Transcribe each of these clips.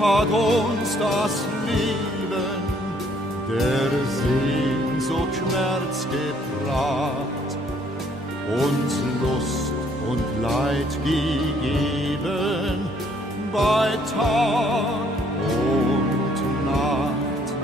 hat uns das Leben der Sehnsucht Schmerz gebracht, uns Lust und Leid gegeben bei Tag und Nacht.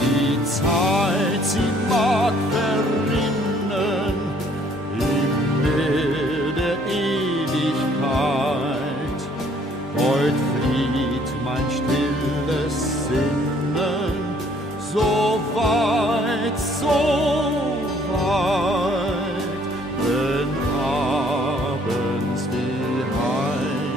Die Zeit, sie much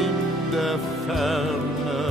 in der Ferne,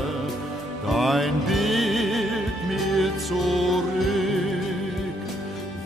dein Bild mir zurück.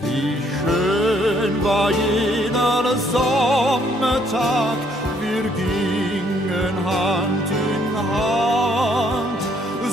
Wie schön war jener Sommertag, wir gingen Hand in Hand,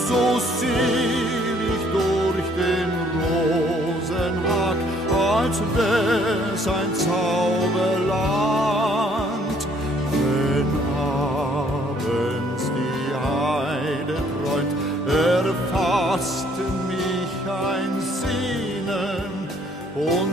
so selig durch den Rosenhaag, als wär's ein Zauberland.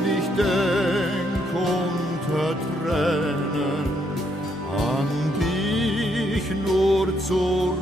Ich denk unter Tränen an dich nur zurück.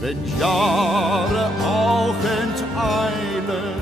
Wenn Jahre auch enteilen,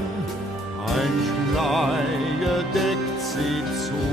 ein Schleier deckt sie zu.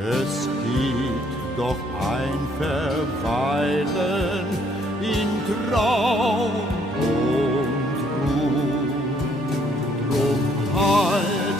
Es gibt doch ein Verweilen in Traum und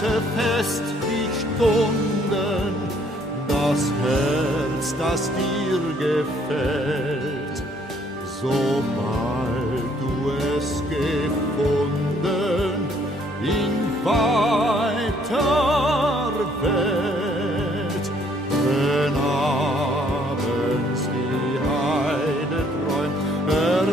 halte fest die Stunden, das Herz, das dir gefällt, sobald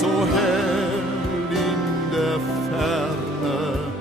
so hell in der Ferne.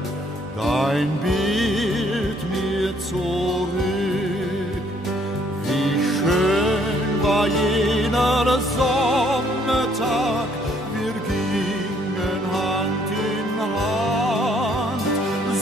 Dein Bild mir zurück. Wie schön war jener Sommertag, wir gingen Hand in Hand,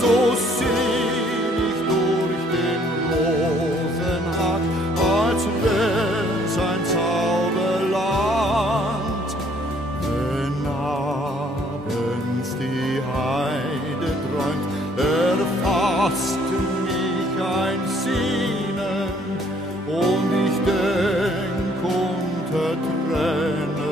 so sehen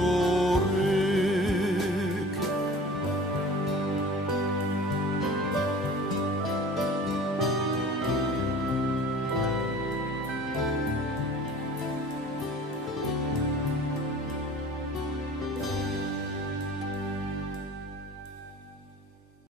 sou.